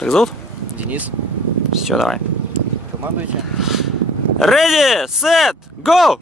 Как зовут? Денис. Все, давай. Командуйте. Ready, set, go!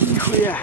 Нихуя!